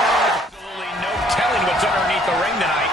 squad. Absolutely no telling what's underneath the ring tonight.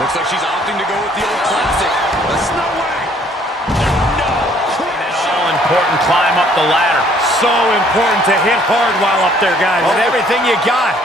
Looks like she's opting to go with the old classic. There's no way. No. And an all-important climb up the ladder. So important to hit hard while up there, guys. Oh. Everything you got.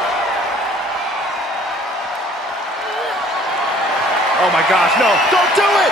Oh, my gosh, no. Don't do it!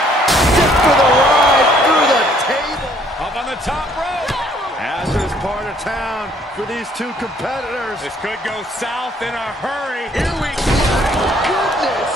Just for the ride through the table. Up on the top rope. Hazardous part of town for these two competitors. This could go south in a hurry. Here we go. Goodness.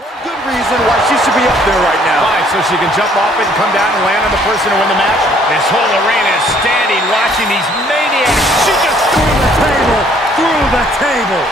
One good reason why she should be up there right now. Why? So she can jump off it and come down and land on the person to win the match? This whole arena is standing watching these maniacs. She just Through the table. Through the table.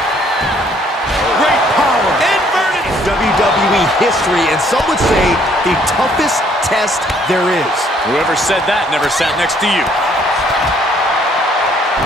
History, and some would say the toughest test there is. Whoever said that never sat next to you.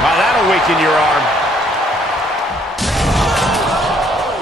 Wow, that'll weaken your arm.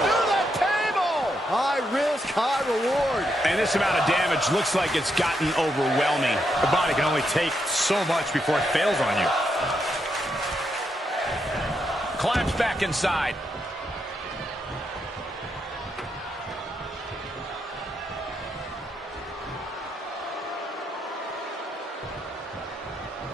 Through the table! High risk, high reward. And this amount of damage looks like it's gotten overwhelming. The body can only take so much before it fails on you. Climbs back inside.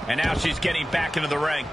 And now she's getting back into the ring.